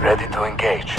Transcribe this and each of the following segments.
Ready to engage.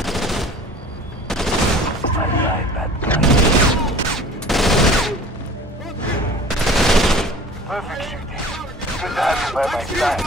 Like that gun. Perfect shooting. Good to have you by my side.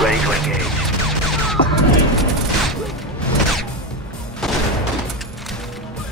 Ready to engage.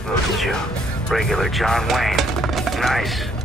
Look at you. Regular John Wayne. Nice.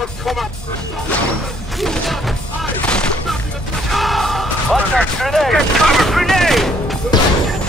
Watch out, grenade! Get cover, grenade!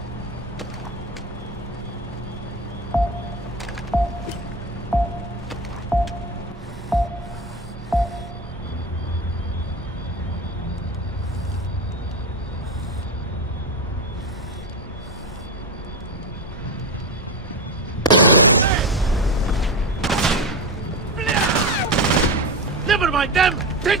Them! Take.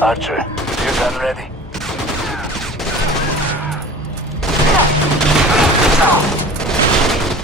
Archer, you gun ready?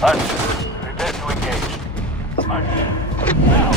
Archer, prepare to engage. Archer, now,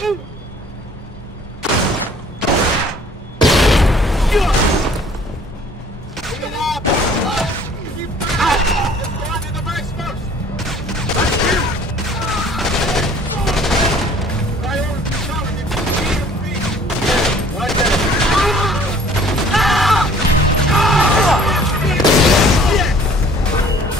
Ooh.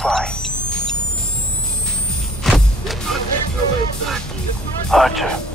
fly. Archer,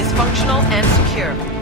is functional and secure.